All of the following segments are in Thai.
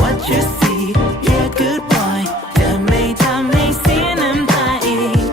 What you see yeah good boy เธอไม่ทำให้เสียน้ำตาอีก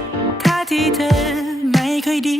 ท่าที่เธอไม่คยดี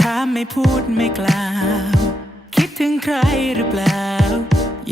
ถ้าไม่พูดไม่กล่าว คิดถึงใครหรือเปล่า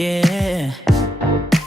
yeah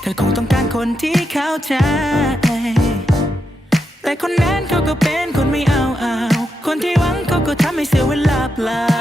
เธอคงต้องการคนที่เข้าใจแต่คนนั้นเขาก็เป็นคนไม่เอาเอา คนที่หวังเขาก็ทำให้เสียเวลาเปล่า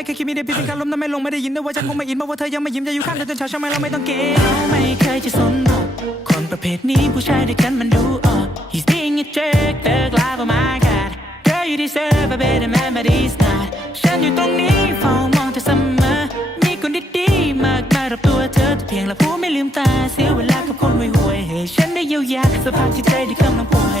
ไม่เคยคิดมีได้พิสิการลมนั้นไม่ลงไม่ได้ยินด้วยว่าฉันคงไม่อินเพราะว่าเธอยังไม่ยิ้มจะอยู่ข้างเธอจนเช้าใช่ไหมเราไม่ต้องเกรงเขาไม่เคยจะสนหรอกคนประเภทนี้ผู้ชายด้วยกันมันดูออก He's being a jerk เธอกลายเป็น my god Girl you deserve a better man but he's not ฉันอยู่ตรงนี้เฝ้ามองเธอเสมอมีคนดีๆมากมายรอบตัวเธอแต่เพียงละผู้ไม่ลืมตาเสียเวลากับคนห่วยๆให้ฉันได้เยียวยาสภาพจิตใจที่กำลังป่วย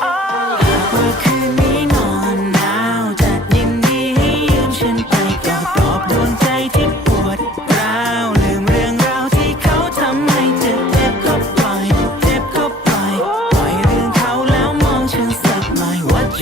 หากว่าคืน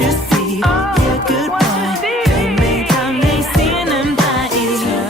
you see yeah goodbye เธอไม่ทำให้เสียน้ำตาอีกเธอ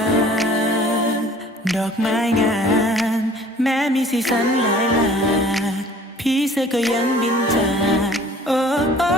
ดอกไม้งาม แม้มีสีสันหลายหลากพี่เสือก็ยังบินจากโอ้โอ้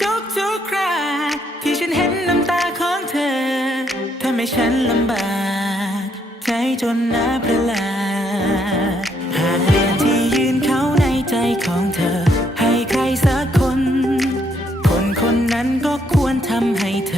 ทุกทุกๆคราที่ฉันเห็นน้ำตาของเธอทำให้ฉันลำบาก ใจจนน้าประหลาดำให้เธอ